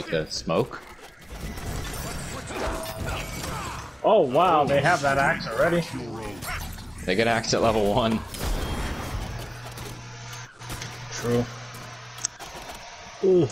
started with like the smoke. Oh wow, they have that axe already. They get axe at level one. True. Ooh.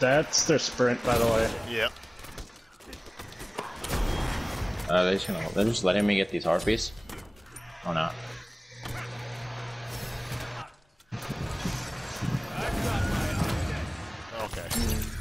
That's their sprint, by the way. Yeah. Uh, they just gonna, they're just letting me get these harpies. Or not.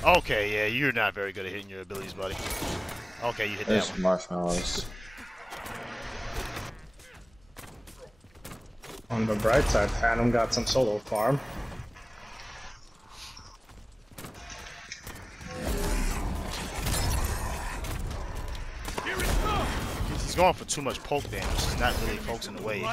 Okay, yeah, you're not very good at hitting your abilities, buddy. Okay, you hit that There's one. marshmallows. On the bright side, Phantom got some solo farm. He's going for too much poke damage. He's not really focusing the wave.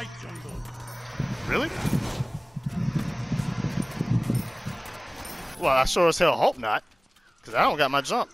Really? Well, I sure as hell hope not. Because I don't got my jump.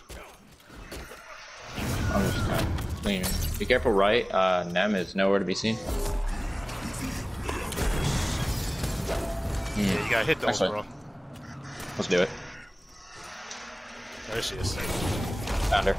I'm just kind of. Be careful, right? Uh, Nem is nowhere to be seen. Yeah, you gotta hit those, bro. Let's do it. There she is. Found her.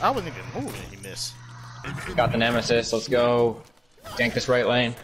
I wasn't even moving he missed. Got the nemesis. Let's go. Gank this right lane.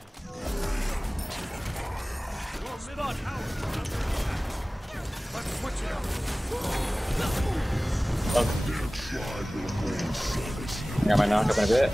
Oh. Got my knock up in a bit.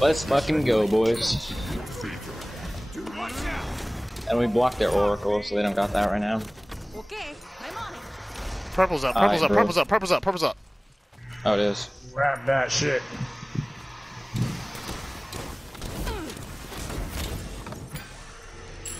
Let's fucking go, boys. And we blocked their oracle, so they don't got that right now. Okay, I'm on it. Purple's up, purple's Alright, up, bro. purple's up, purple's up, purple's up. Oh, it is. Grab that shit.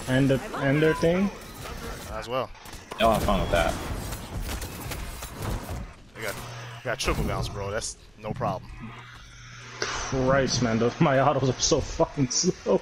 End the end their thing. As well. Y'all have fun with that. We got, we got triple bounce, bro. That's no problem. Christ, man, those, my autos are so fucking slow.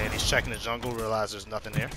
And he's checking the jungle, realize there's nothing there.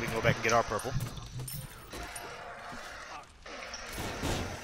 We can go back and get our purple.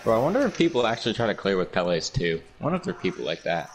Bro, I wonder if people actually try to clear with Pele's too. I wonder if there are people like that.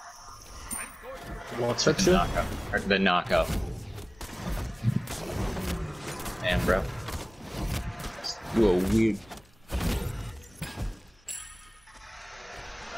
What's The that shit? knockup. Or the knockup. Man, bro. You a weird.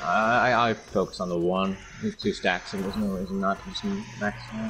I, I I focus on the one. There's two stacks, and there's no reason not to just max now.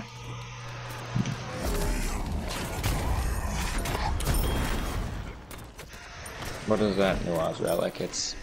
What is that Nuwa's relic? It's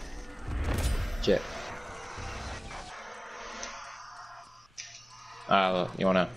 Jit. Uh, you wanna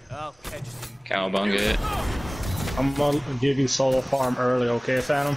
cowabunga it? I'm gonna give you solo farm early, okay, Phantom?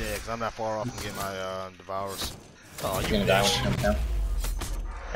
Yeah, because I'm not far off from getting my uh, devours. Oh, You're you gonna die when bitch. it down.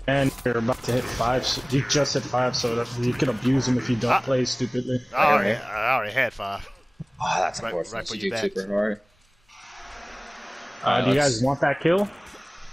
And you're about to hit five. So you just hit five, so that you can abuse him if you don't Ah. play stupidly. I already, I already had five. Oh, that's Right- unfortunate. right for you do back. super hard. Uh, Alright, do you let's- guys want that kill?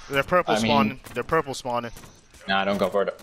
They're purple I mean- spawning. They're purple spawning. Nah, don't go for it.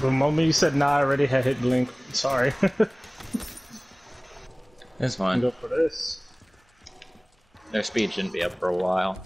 The moment you said nah, I already had hit blink. Sorry. It's fine. go for this. Their speed shouldn't be up for a while.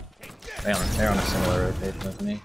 They're on, they're on a similar rotation with me.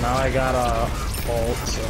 Now I got a ult, so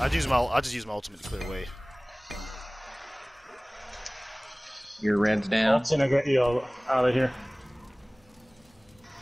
I use my, I'd just use my ultimate to clear away. Your red's down. ult's gonna get you out of here.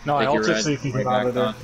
No, I Take your ulted red so you can right get out of there. on.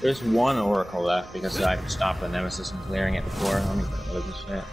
There's one oracle left because I stopped the nemesis from clearing it before. Let me get rid of this shit.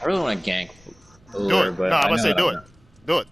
I really want to gank Do it. but no, I I'm gonna say do I'm it. Do it.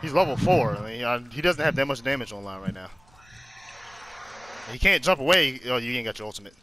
He's level four. I mean, uh, he doesn't have that much damage online right now. He can't jump away. Oh, you ain't got your ultimate.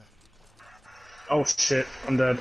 Oh shit, I'm dead.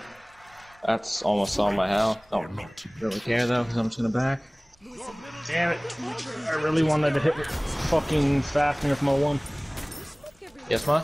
That's almost all my health. Don't really care though, because I'm just gonna back. Damn it. I really wanted to hit fucking Fafnir with my one. Yes, ma?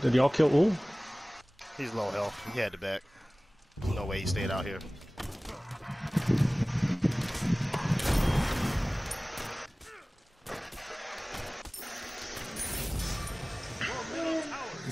Did y'all kill Ul? He's low health. He had the back. No way he stayed out here.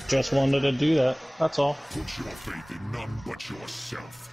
Just wanted to do that. That's all. Put your faith in none but yourself.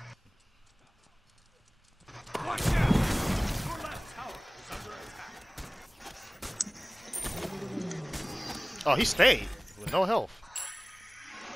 Oh, he stayed with no health.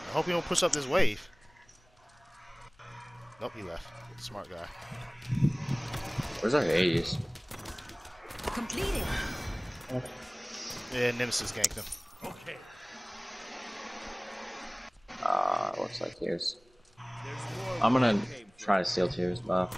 I hope he don't push up this wave. Nope, he left. Smart guy. Where's our Hades? Completed. Yeah, Nemesis ganked him. Okay. Uh, looks like tears. I'm gonna try to steal tears buff.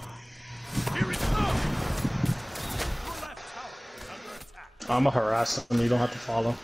I'm a harass them. You don't have to follow.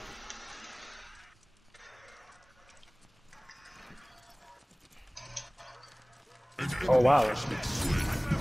Oh wow.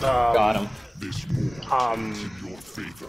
Got him. This war Um. is in your favor.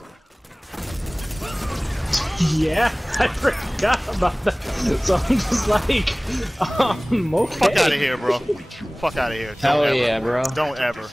Yeah, I forgot about that. So I'm just like, um, okay. Fuck out of here, bro. Fuck out of here. Don't Hell ever. yeah, bro. Don't ever.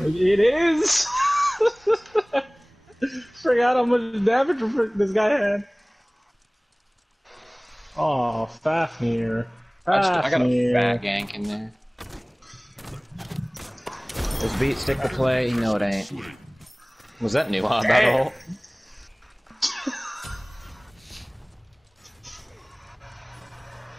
You're welcome. It is. Forgot how much damage this guy had. Oh, Fafnir. I, just, I got a Fafnir. fat gank in there. This beat stick to play? You No, it ain't. Was that new uh, battle?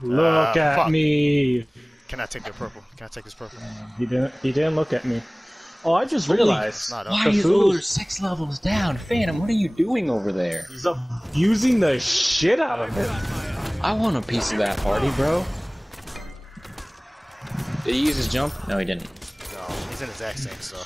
Look Ah, at fuck. me. Can I take the purple? Can I take this purple? He didn't. He didn't look at me. Oh, I just realized. Not up. Why The are you food- older six levels down? Phantom, what are you doing over there? He's abusing the shit out of it. I want a piece of that party, bro. Did he use his jump? No, he didn't. No, he's in his accent, so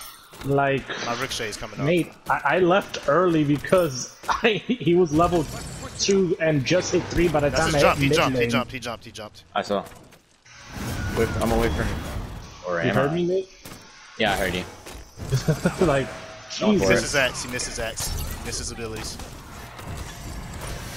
Like, my ricochet's coming up. mate, I, I left early because I, he was level two and just hit three by the That's time his I jump. hit He mid jumped. He lane. jumped. He jumped. He jumped. I saw. Wait, I'm gonna wait for him. Or You heard I? me, Nate? Yeah, I heard you. like, Going for Miss it. his axe. He misses his axe. Missed his abilities.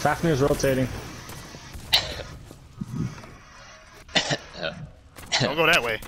Fafnir's rotating. Don't go that way.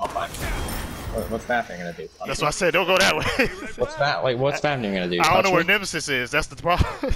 I'm fine. What, what's Fafnir gonna do? That's what I said. Don't go that way. What's that? Like, what's Fafnir gonna do? I don't Touch know where me? Nemesis is. That's the problem. You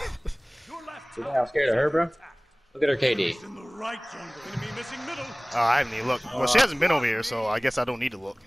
think I'm scared of her, bro? Look at her KD. Oh, I haven't even looked. Well, she hasn't been over here, so I guess I don't need to look.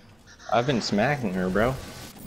I've been smacking her, bro.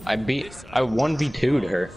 I beat. I 1v2'd her.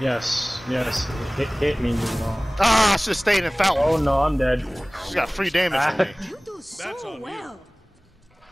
Yes, yes. Hit, hit me, you know. Ah, I should have stayed in Fountain. Oh no, I'm dead. She got free damage from me. You do so well.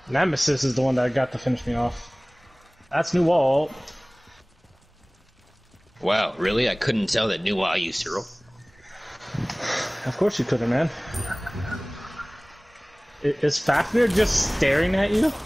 Nemesis is the one that got to finish me off. That's Nuwa. Wow, really? I couldn't tell that Nuwa used Cyril. Of course you couldn't, man. Is Fafnir just staring at you?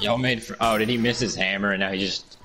Y'all made. For, oh, did he miss his hammer and now he's just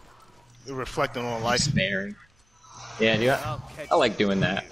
Reflecting on life. sparing? Yeah, dude. I, I like doing that.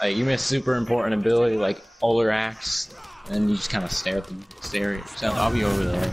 Like, you miss super important ability like Ullr Axe, and you just kind of stare at the stare at yourself. I'll be over there.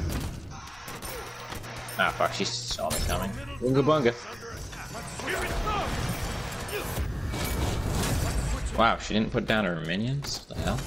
Ah, fuck, she saw me coming. Bunga bunga. Wow, she didn't put down her minions? What the hell?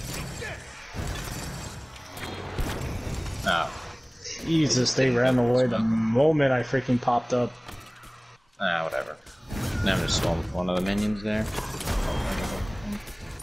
Oh, Jesus, they ran away the moment I freaking popped up. ah, whatever. Now I'm just one of the minions there.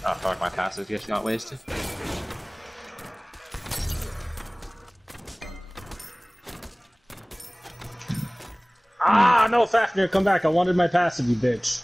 Oh fuck, my passive just got wasted. Ah, no, Fafnir, come back. I wanted my passive, you bitch.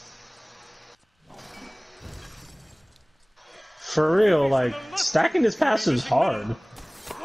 For real, like, stacking this passive is hard.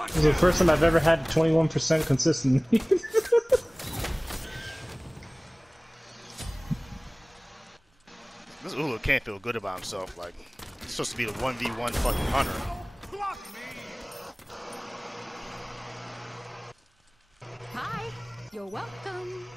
This is the first time I've ever had 21% consistently. This Ullr can't feel good about himself. Like, he's supposed to be the 1v1 fucking hunter. Hi. You're welcome.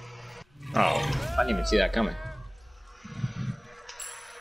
Oh, I didn't even see that coming.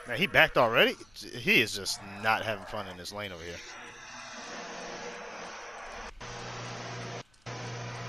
Man, he backed already? He is just not having fun in this lane over here.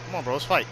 Come on, bro, let's fight.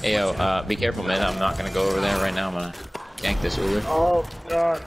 Hey yo, uh, be careful, man. I'm not gonna go over there right now. I'm gonna gank this Ullr. oh, God.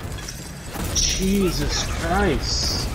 Jesus Christ.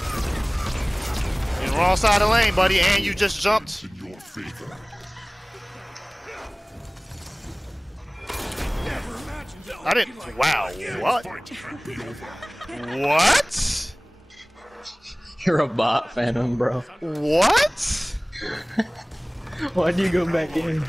You're the wrong side of the lane, buddy, and you just jumped. I didn't. Wow. What? What? You're a bot, Phantom, bro. What? Why'd you go back in? Are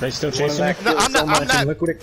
they still chasing me? No, I'm not. I'm not. Liquid.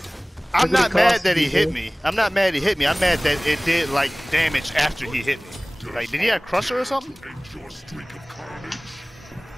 I'm Look not mad that he he hit me. I'm not mad he hit me. I'm mad that it did like damage after he hit me. Like, did he have Crusher or something? End your streak of carnage.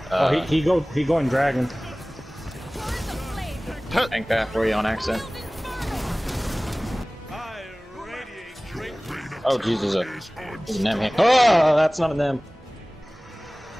Oh, he, he go he going dragon. Tank that for you on accident. Oh, Jesus. A, there's a Nem here. Oh, that's not a Nem.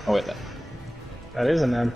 Oh, wait. That. That is a NEM.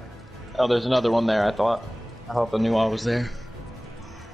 Oh, there's another one there, I thought. I thought the new one was there.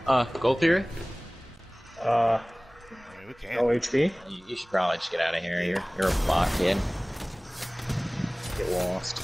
Uh, Gold Theory? Uh, I mean, we no can't. HP. You, you should probably just get out of here. You're, you're a bot, kid. Get lost.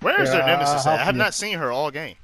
Where is their nemesis how at? I have not seen her all game.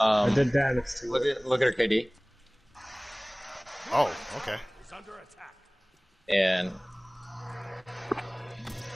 I Um, did damage to look it. at, look at her KD. Oh, okay. And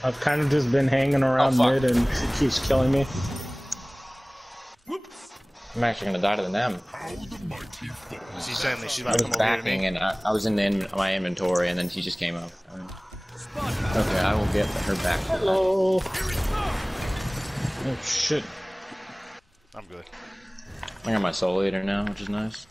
I've kind of just been hanging around Oh, mid and she keeps killing me. I'm actually gonna die to the Nem. She's saying that she's I about to was come over here backing me. and I, I was in the in, my inventory and then she just came up. Okay, I will get her back. Hello. Oh shit. I'm good. I got my soul eater now, which is nice.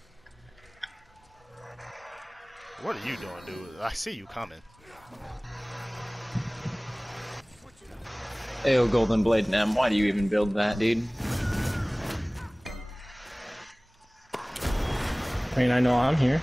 What are you doing, dude? I see you coming. Ayo, Golden Blade Nem, why do you even build that, dude? I mean, I know I'm here.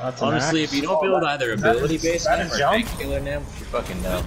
That's Honestly, if you don't build either ability based that Nem is or jump. tank Nem, you're fucking dumb.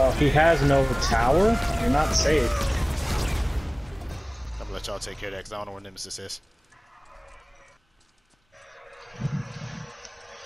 Oh, he has no tower, you're not safe. I'm gonna let y'all take care of that because I don't know where Nemesis is.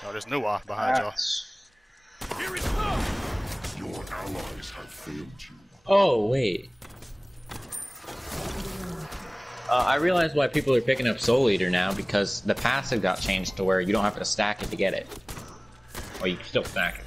Oh, there's Nuwa behind y'all. Axe. Your allies have failed you. Oh, wait. Uh, I realize why people are picking up Soul Eater now because the passive got changed to where you don't have to stack it to get it. Well, you can still stack it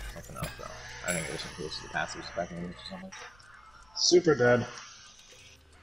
I think there's some boost to the passive stacking or something. Super dead.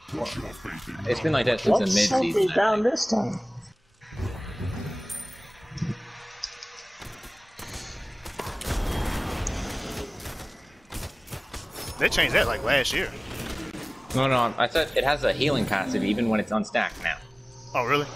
Put your faith in It's been like that since What the mid shut me season. down this time? They changed that like last year. No, no, I said it has a healing passive even when it's unstacked now. Oh, really?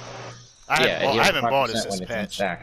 I yeah, haven't, bought, I haven't bought it 5% since when it's patch. unstacked.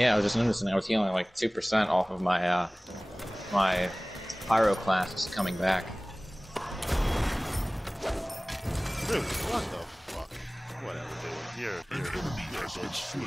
Yeah, I was just noticing I was healing like two percent off of my uh my pyro class coming back. Dude, what the fuck? Whatever, dude. You're, you're, you're a bitch.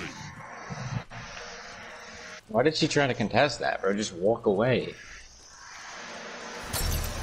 Why did she try to contest that, bro? Just walk away.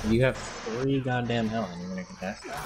You have three goddamn health and you're gonna contest that.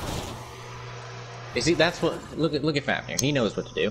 You see, that's what. Look at look at Fafnir. He knows what to do.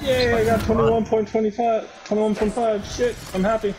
Yeah, I got 21.25. 21.5. Shit, I'm happy.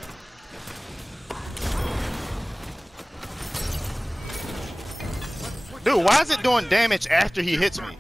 Dude, why is it doing damage after he hits me?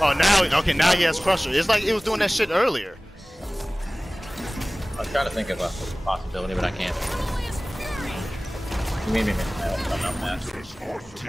Oh, now, okay, now he has Crusher. It's like it was doing that shit earlier. I'm trying to think of a possibility, but I can't. You made me. I'm.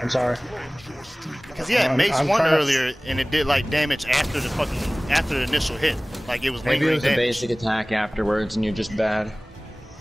I'm sorry. Cause he had I'm- Mace I'm one trying to- earlier, and it did like damage after the fucking after the initial hit. Like it was Maybe it lingering was a basic attack afterwards, and you're just bad.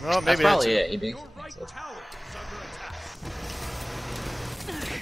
Well, That's maybe that's probably it. it.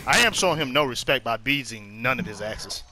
I am showing him no respect by beadsing none of his axes.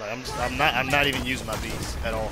Like I'm, just, I'm not, I'm not even using my beads at all.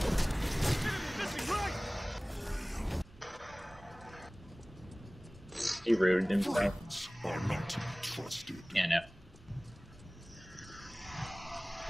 He ruined himself. Friends are not to be trusted. Yeah, no.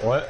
What?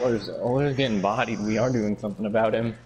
Ullr's, Ullr's oh, getting bodied. We are doing something about him.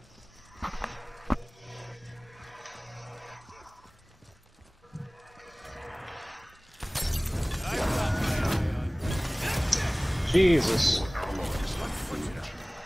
Jesus.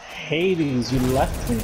Hades, you left me.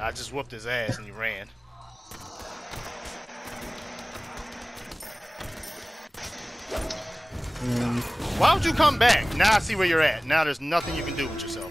I just whooped his ass and he ran. Why would you come back? Now I see where you're at. Now there's nothing you can do with yourself.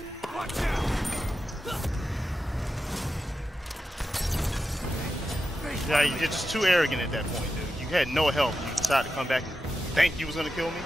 Yeah, you're just too arrogant at that point, dude. You had no help. You decided to come back and think you was gonna kill me.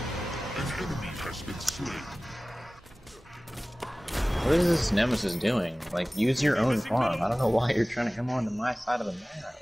An enemy has been slain. What is this Nemesis doing? Like, use your own farm. I don't know why you're trying to come onto my side of the map.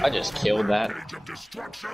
I just killed that. Edge of destruction.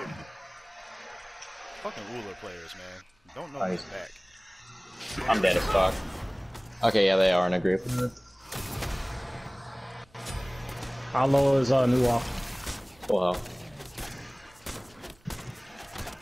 Fucking ruler players, man. Don't know Nice. who's back. I'm dead as fuck. Okay, yeah, they are in a group. How low is uh, new off? Full health.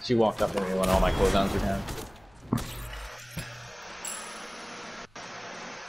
She walked up to me when all my cooldowns were down.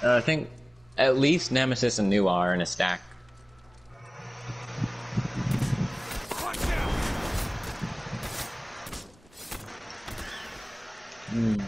Uh, I think at least Nemesis and New are in a stack. Hmm.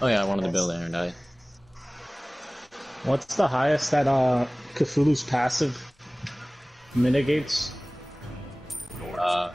Oh yeah, I wanted to build there and die. What's the highest that uh Cthulhu's passive mitigates? Uh,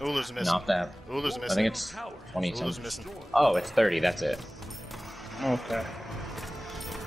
Ullr's missing. not that. Ullr's I think it's 20 Ullr's something. missing. Oh, it's 30, that's it. Okay.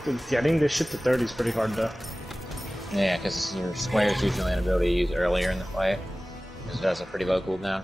Dude, Getting this shit to 30 is pretty hard though. Yeah, because your squares usually an ability to use earlier in the fight. Because it has a pretty low cooldown.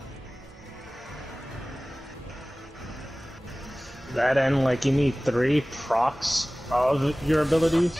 That and like you need three procs of your abilities.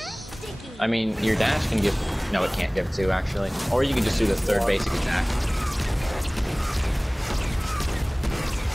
I mean, your dash can give. No, it can't give two actually. Or you can just do the third basic attack.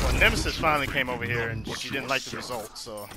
Well, Nemesis finally came over here and she didn't like the result, so.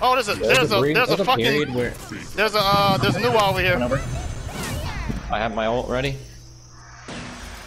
Oh, there's a there's a brief- there's a period fucking where. there's a uh there's a Nuwa over here. I have my ult ready.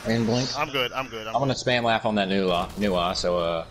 And blink. I'm good. I'm good. I'm I'm gonna spam laugh on that Nuwa, new law. So uh,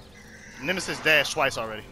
Nemesis dashed twice already.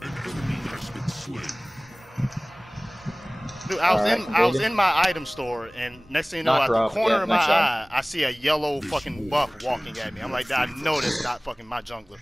An enemy has been slain. Dude, I was Alright, in I was in my item store, and next thing you know, Knock at the corner Yeah, of my nice eye, I see a yellow fucking buff walking at me. I'm like, I know that's not fucking my jungler.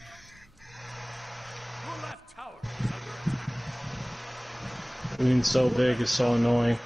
Being so big is so annoying.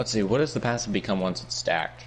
Let's see. What does the passive become once it's stacked?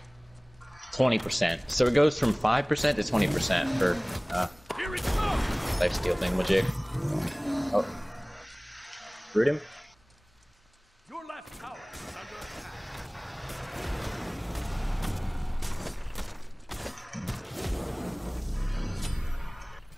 20%. So it goes from 5% to 20% for uh, life steal thing, Majig. Oh. Root him?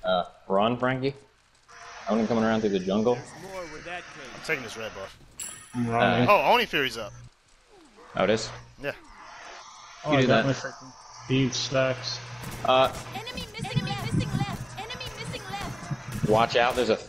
Uh, run, Frankie. I'm coming around through the jungle. I'm taking this red buff. I'm. Oh, Oni Fury's up. Oh, it is? Yeah. oh, you I do got that. my freaking stacks. Uh, Enemy missing left. Missing left. Enemy missing left. watch out, there's a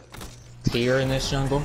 tier in this jungle.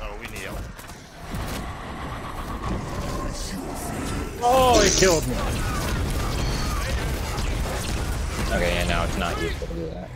Oh, we need help. Oh, he killed me. Okay, yeah, now it's not useful to do that.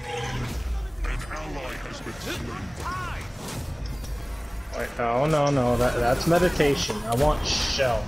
Wait, oh no, no, that, that's meditation. I want shell.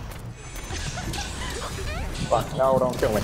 Fuck, no, don't kill me.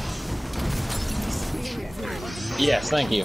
Yes, thank you.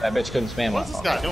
That bitch couldn't spam What's left this on guy me.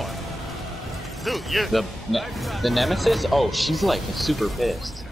doing? Dude, you're The, ne- the Nemesis? Oh, she's like super pissed.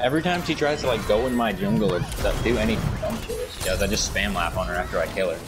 Every time she tries to like go in my jungle or st- do any dumb shit she does, I just spam lap on her after I kill her.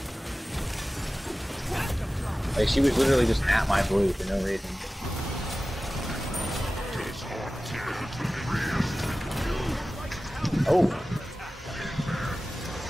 Like she was literally just at my blue for no reason. Oh.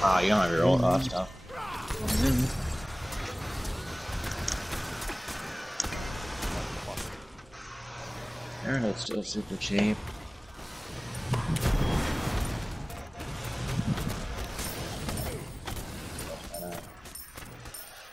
Ah, you don't have your ult off stuff. Arrowhead's still super cheap.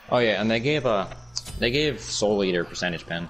Oh yeah, and they gave a they gave Soul Eater percentage pen.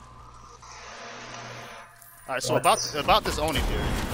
Alright, so about about this Oni Fury.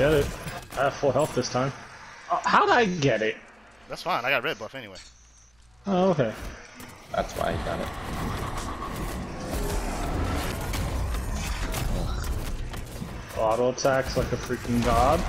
Let's get it. I have full health this time. Uh, oh, how'd I get it? That's fine. I got red buff anyway. Oh, okay. That's why I got it. Auto attacks like a freaking god.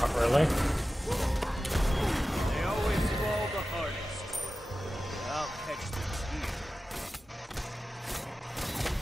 Not really. They always fall the hardest. I'll catch them here.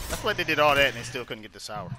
That's why they did all that and they still couldn't get the sour.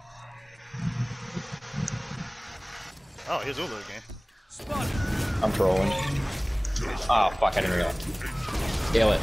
Oh, here's Ullr again. I'm trolling. Oh fuck! I didn't realize. Scale it.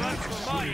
That's my.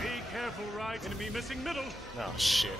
Be careful, right? Enemy missing middle. Oh shit.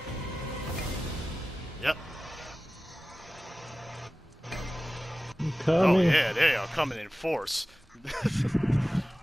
Yep. Oh Coming. yeah, they are coming in force.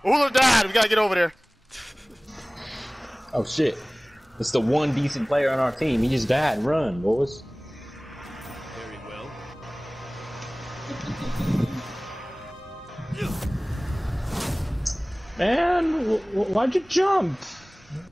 Ullr died. We gotta get over there. Oh shit! It's the one decent player on our team. He just died. Run, boys. Very well. Man, w- w- why'd you jump?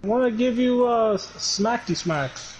I want to give you uh, smacky smacks.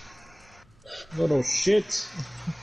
Little shit.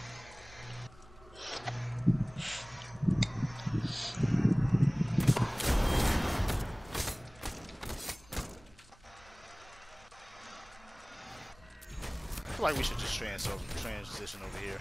feel like we should just trans transition over here.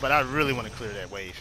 But I really want to clear that wave.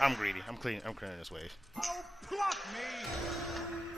I'm greedy. I'm clearing. I'm clearing this wave.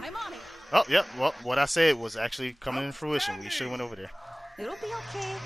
I'm on it. Oh, yep. Well, what I said was actually coming in fruition. We should have went over there. It'll be okay.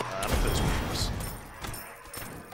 Uh, I'm gonna put this one first.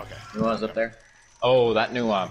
Okay. Who was up there? Oh, that new one.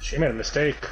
She made a mistake.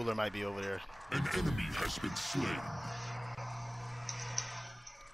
Ullr might be over there. An enemy has been slain.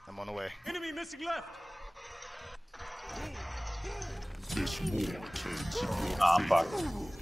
I'm on the way. Enemy missing left. This war turns in your Ah, fuck.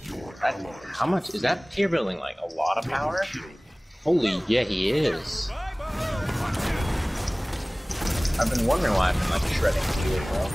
Your That, how much is that tier building? Like a lot of power? Holy, yeah, he is. I've been wondering why I've been like shredding you as well.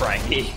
Frankie.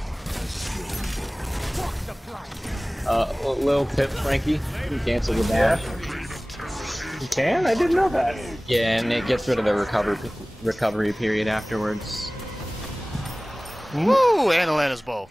Uh, little tip, Frankie. You cancel the dash. You can? I didn't know that. Yeah, and it gets rid of the recovery recovery period afterwards. Woo! And Atalanta's bow.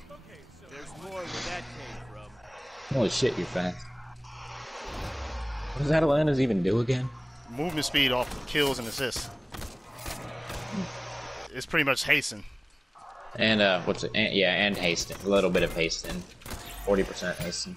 There's more where that came from. Holy shit, you're fast. What does Atalanta's even do again? Movement speed off kills and assists. It's pretty much hasten. And uh, what's it? And, yeah, and hasten. A little bit of hasten. Forty percent hasten.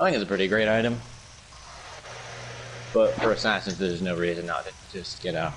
I think it's a pretty great item. But for assassins, there's no reason not to just get out.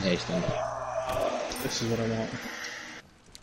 Hasten. This is what I want.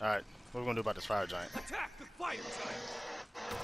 Alright, what are we gonna do about this fire giant? Attack the fire giant.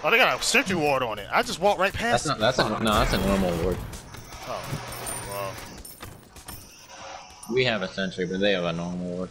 Oh, they got a sentry ward on it. I just walked right past That's not. That's a no. That's a normal ward. Oh, well. We have a sentry, but they have a normal ward.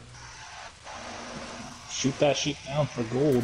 Shoot that sheet down for gold.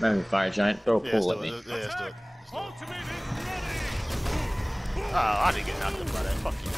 Maybe fire giant. Throw a Yeah, pool let's at me. it. Yeah, let's do it. Ultimate is ready. Oh, I didn't get knocked up by that. Fuck you.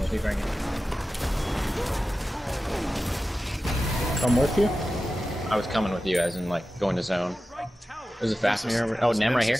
What's he bringing? Come with you? I was coming with you, as in like going to zone. There's a Fafnir. over- Oh, Nem right here.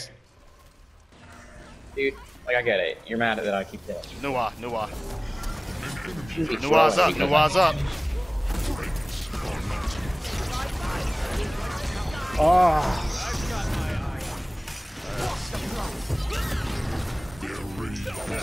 Dude, like I get it. You're mad at that I keep. Nuwa, Nuwa. Nua's Nuwa's up, Nuwa's up. Ah,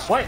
What?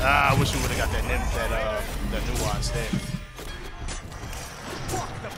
Ah, I wish we would have got that nim, that uh, that Nuwa instead.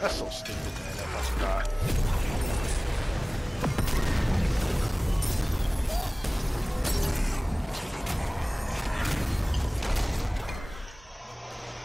That's so stupid, man. That fucking guy.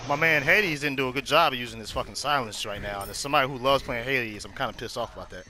My man Hades didn't do a good job of using his fucking silence right now, and as somebody who loves playing Hades, I'm kind of pissed off about that.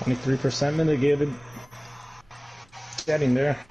23% mitigated. Getting there.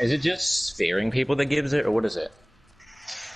Is it just fearing people that gives it, or what is it?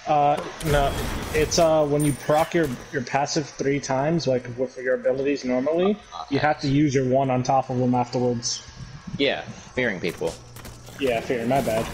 Uh, no, it's uh when you proc your your passive three times, like with your abilities normally, you have to use your one on top of them afterwards. Yeah, fearing people. Yeah, fear. My bad.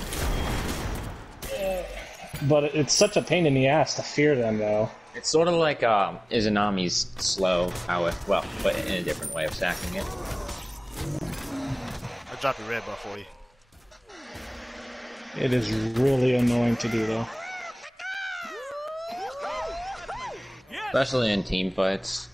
But it's such a pain in the ass to fear them, though. It's sort of like um, Izanami's slow power, well, but in a different way of stacking it. I dropped your red buff for you. It is really annoying to do, though. Especially in team fights.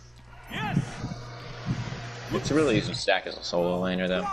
It's really easy to stack as a solo laner, though.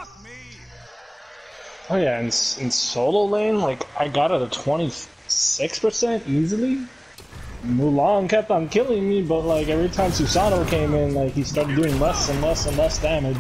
Oh yeah, in, in solo lane, like I got it at twenty six percent easily. Mulan kept on killing me, but like every time Susano came in, like he started doing less and less and less damage.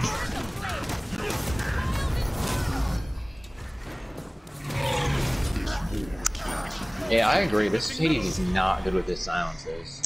Yeah, I agree. This Hades is not good with his silences.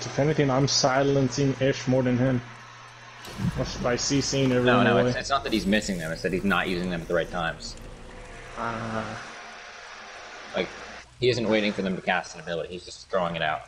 If anything, I'm silencing Ish more than him. Just by CCing everyone No, no, it's, it's not that he's missing them. It's that he's not using them at the right times. Ah. Like, he isn't waiting for them to cast an ability. He's just throwing it out.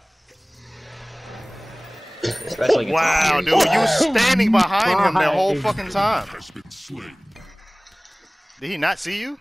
Especially Wow, Furies. dude, you were standing behind him the whole fucking time. Has been slain. Did he not see you?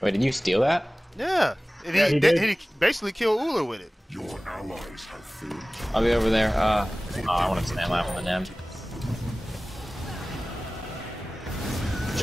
Wait, did you steal that? Yeah. And Yeah, he, he did- did. he basically killed Ullr with it. Your allies have failed. I'll be over there. Uh, oh, I want to stand lap on them.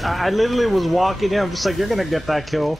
I I literally was walking in, I'm just like, you're gonna get that kill.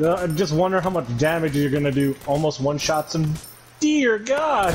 Uh, I just wonder how much damage you're gonna do. Almost one shots him. Dear God!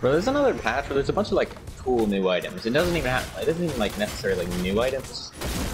Bro, there's another patch where there's a bunch of like cool new items. It doesn't even have. It doesn't even like necessarily like new items.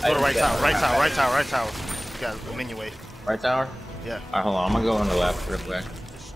Go to right tower, right tower, right tower, right tower. You got a menu wave. Right tower. Yeah. Alright, hold on. I'm gonna go on the left real quick.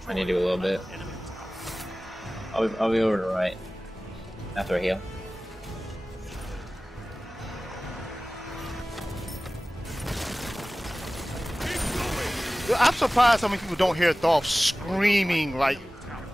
I need to do a little bit. I'll be, I'll be over to the right. After I heal. I'm surprised how many people don't hear Dolph screaming like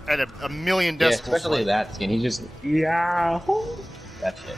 at a, a million Yeah, especially that skin. He just Yeah. that shit.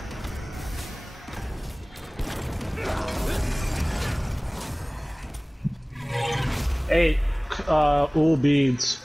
Hey, uh, Ul beads.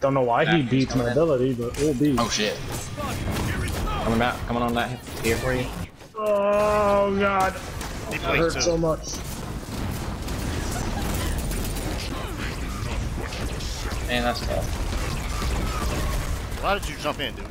Don't know why he beats my in. ability, but Ul beads. Oh shit. Coming back, coming on that here for you. Oh god, He that plays hurt too. so much. Man, that's tough. Why did you jump in, dude?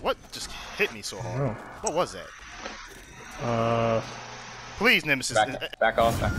What just hit me so hard? Oh. What was that? Uh, Please, Nemesis. Back, back off. Back.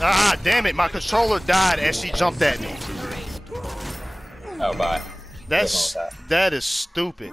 Ah, damn it! My controller died as she jumped at me. Oh, bye. That's What's wrong with that is stupid.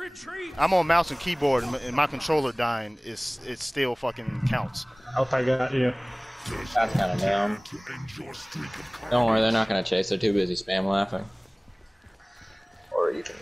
I'm on mouse and keyboard, and my, controller dying is it still fucking counts. hope I got you. That's kind of dumb. To end your streak of combat. Don't worry, they're not gonna chase. They're too busy spam laughing. Or you can.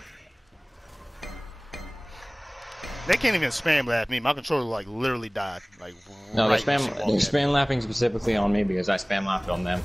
They can't even spam laugh me. My controller like literally died. Like No, right they're spam. They're spam laughing specifically on me because I spam laughed on them.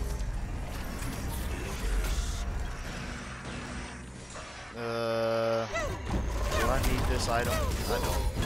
Uh, do I need this item? I don't.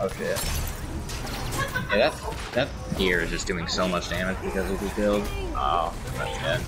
Oh shit. Yeah, that that gear is just doing so much damage because of his build. Oh, that's dead.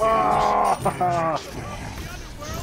All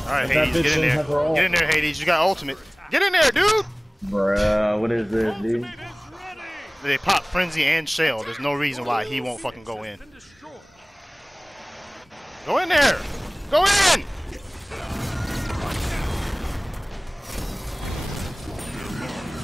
right, But that Hades, get in didn't have her there. ult. Get in there, Hades. You got ultimate. Get in there, dude. Bruh, what is this, dude? They pop frenzy and shell. There's no reason why he won't fucking go in. Go in there. Go in.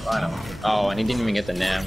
Final. Oh, and he didn't even get the nam.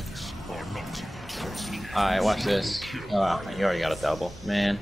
Alright, watch this. Oh, wow, you already got a double. Man.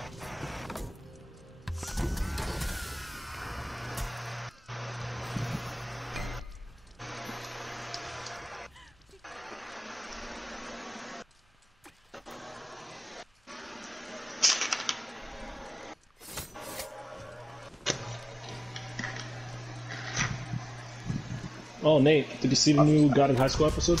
Oh, Nate, did you see the new God in High School episode?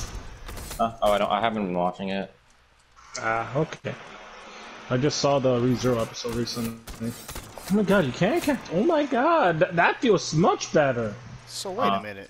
Huh? Oh, I don't. I haven't been watching it. Ah, okay. I just saw the ReZero episode recently. Oh my god, you can't catch. Oh my god, th- that feels much better. So wait Uh. a minute.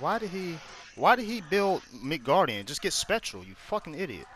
Why did he? Why did he build Midgardian? Just get Spectral, you fucking idiot.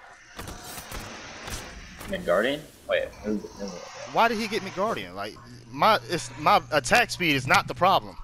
Midgardian. Wait. Who, who, Why did he get Midgardian? Like my, it's my attack speed is not the problem.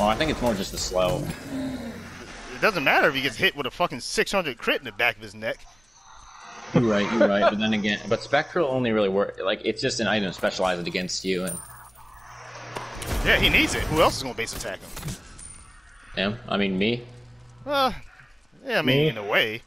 Well, I think it's more just the slow. It doesn't matter if he gets hit with a fucking 600 crit in the back of his neck. You're right. You're right. But then again, but Spectral only really work. Like it's just an item specialized against you, and Yeah, he needs it. Who else is gonna base attack him? him. I mean me. Uh, yeah, I mean Me? in a way.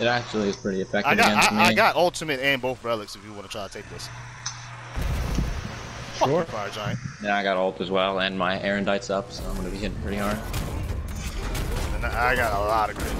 It actually is pretty effective I got against me. I, I got ultimate and both relics if you want to try to take this. Sure. Fire giant. Then I got ult as well, and my Erendite's up, so I'm gonna be hitting pretty hard. And I got a lot of crit.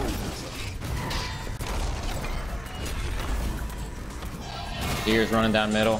Deer's running down middle.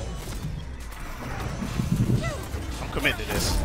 I'm committed to this.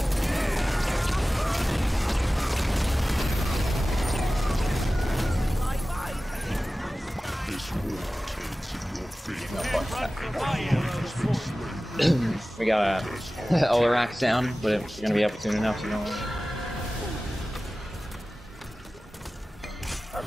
This war turns in your favor. No, fuck that. we got uh, a Olerax down, but it's gonna be up soon enough, you know.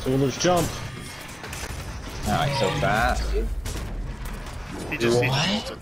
So let's jump. Alright, so fast. He just, What?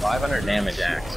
500 damage axe.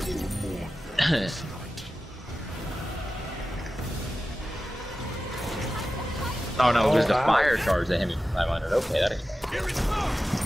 oh no, oh, there's the wow. fire charge that hit me for 500. Okay, that explains.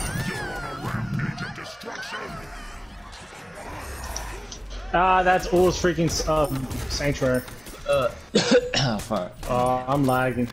Ah, that's Ullr's freaking um, Sanctuary. Uh, oh. Uh, I'm lagging.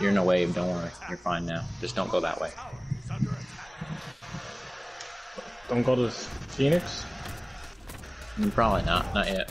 You're in a wave, don't worry. You're fine now. Just don't go that way. Don't go to Phoenix. Probably not, not yet.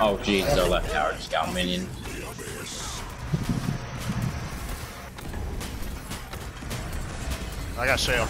Oh jeez, their left tower just got minion. I got Shale.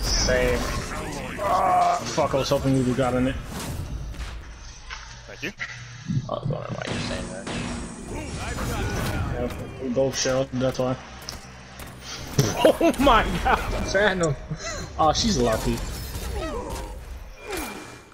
Same. Ah, fuck, I was hoping you got in it. Thank you. Oh, I was wondering why you're saying that. Yeah, we both shelled, that's why. Oh my god, Random. Oh, she's lucky.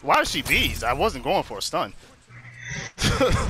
Why is she bees? I wasn't going for a stun.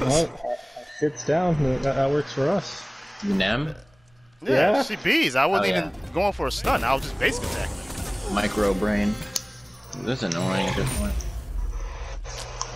Well, hits down. That, that works for us. Nem? Yeah, Yeah? she bees. I wasn't Oh, even going for a stun. I was just basic attacking. Micro brain. This is annoying at this point.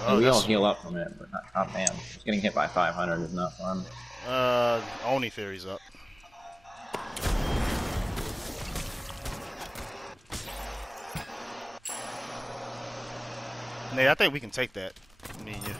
Oh, we all heal up from it, but not, oh man, just getting hit by 500 is not fun. Uh, Oni Fury's up. Nate, I think we can take that. Me and you.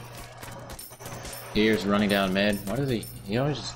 Here's running down mid. What is he? He always just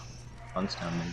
hunts down mid.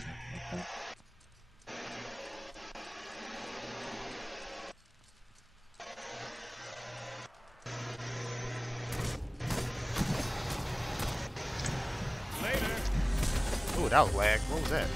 That was lag. What was that?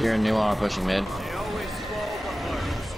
You're Here and Nuwa pushing mid. They always fall the hardest.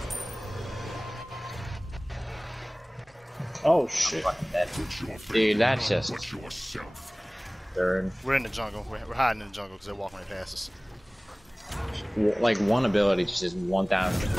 Oh shit. Fucking dead. Put your faith Dude, that's just Put third. We're in the jungle. We're, we're hiding in the jungle because they're walking right past us. Like one ability just is 1,000.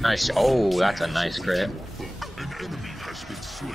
Nice. Oh, that's a nice crit. An enemy has been slain.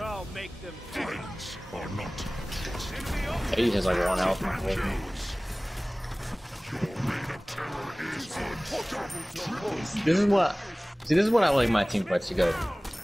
I'll make them. Friends are not. He has like one health. Your reign of terror is. This is what. See, this is what I like my team fights to go.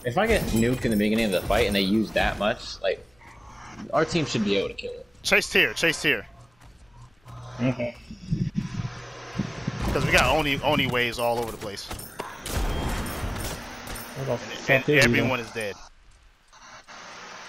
If I get nuked in the beginning of the fight and they use that much, like, our team should be able to kill it. Chase tier. Chase tier. Okay. Because we got Oni Oni waves all over the place. What the And fuck is everyone is dead.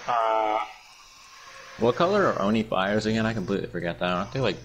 Uh, What color are Oni Furies again? I completely forgot that. Aren't they like?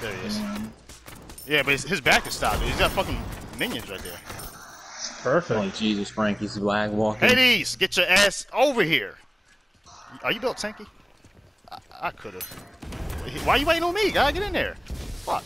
There he is. Yeah, but his, his back is stopped. He's got fucking minions right there. Perfect. Oh Perfect. Jesus, Frankie's lag walking. Hades, get your ass over here. Are you built tanky? I, I could have. Why are you waiting on me? Gotta get in there. Fuck.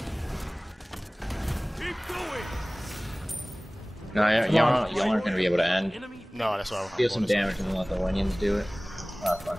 Keep going. No, y'all, y'all y'all aren't gonna be able to end. Enemy No, that's why I'm Deal some going this way. damage and then let the Winions do it. Ah, oh, fun.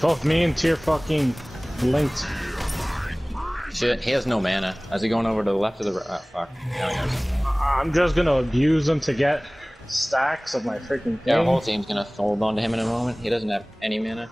Both me and Tier fucking linked. Shit, he has no mana. Is he going over to the left or the right? Oh, ah, fuck. Now he does. I'm just gonna abuse him to get stacks of my freaking thing. Yeah, our whole team's gonna hold on to him in a moment. He doesn't have any mana.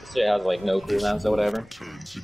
This shit has like no cooldowns or whatever. Turns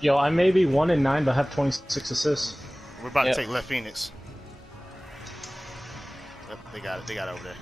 Yo, I may be 1 in 9, but I have 26 assists. We're about Yep. to take left Phoenix. Yep, they got it. They got it over there.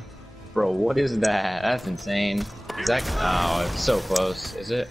Bro, what is that? That's insane. Is that? Oh, it's so close. Is it?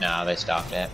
No, they stopped it.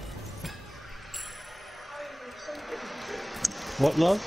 What, love?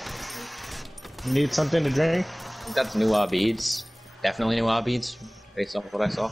You need something to drink? That's new uh, beads. Definitely new uh, beads, based off what I saw.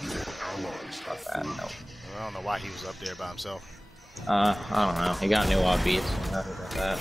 Fuck that. I don't know why he was up there by himself. Uh, I don't know. He got new beads. Happy about that.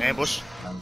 Ambush. Um,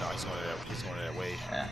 No, he's going to that. He's going to that wave. yeah.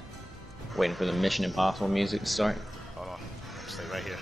Waiting for the Mission Impossible music to start. Hold on. Stay right here.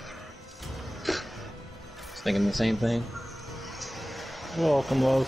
Just thinking the same thing. Welcome, love.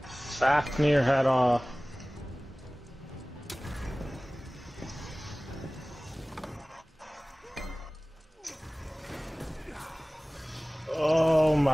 Fafnir had uh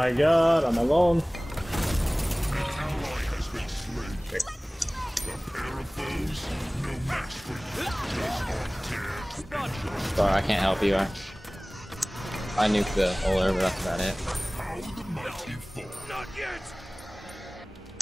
my god, I'm alone. Sorry, I can't help you. I, I nuked the Ullr, but that's about it.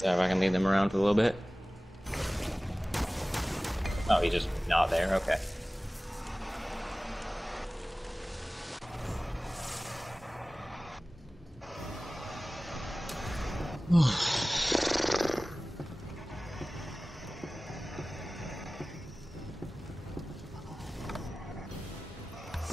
Yeah, if I can lead them around for a little bit. Oh, he's just not there. Okay.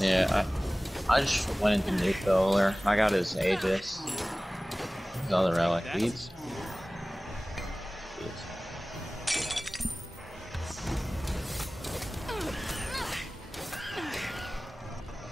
yeah, I, I just went into nuke. I got his Aegis. His other relic.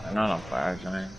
I'm not on fire giant.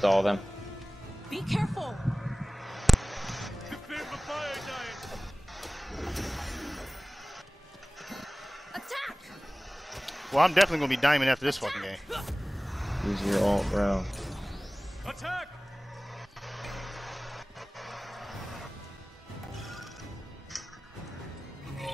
That's all of them. Be careful. Defend the fire giant. Attack. Well, I'm definitely going to be diamond after this fucking game. Use your ult, bro. Attack.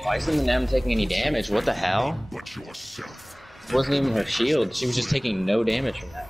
Why isn't the Nem taking any damage? What the hell? It wasn't even her shield. She was just taking no damage from. That.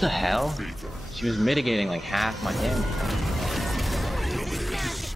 The hell? She was mitigating like half my damage.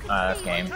Ah, that's game.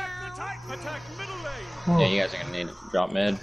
Yeah, you guys are gonna need to drop mid.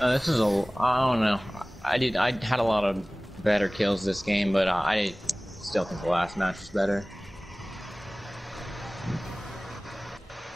Uh, this is a. I don't know. I did. I had a lot of better kills this game, but uh, I still think the last match was better.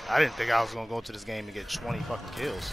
I didn't think I was to go into this game and get 20 fucking kills.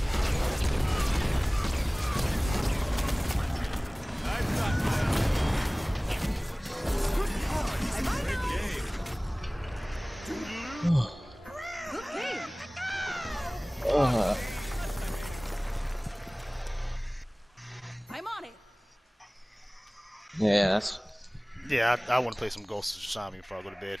Yeah, I, I want to play some Ghost of Tsushima before I go to bed.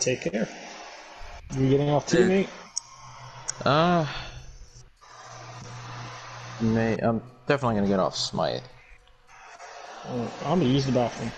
Take care. You getting off too, mate? Uh. May I'm definitely gonna get off Smite. Uh, I'm gonna use the bathroom.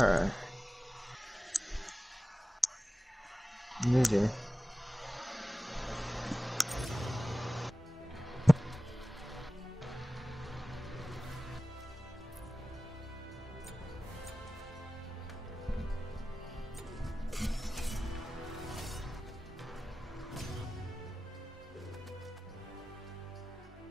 Alright. GG.